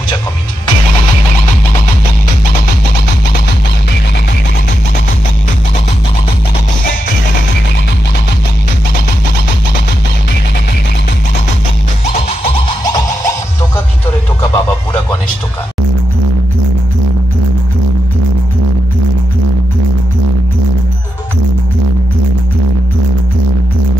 Puja Committee.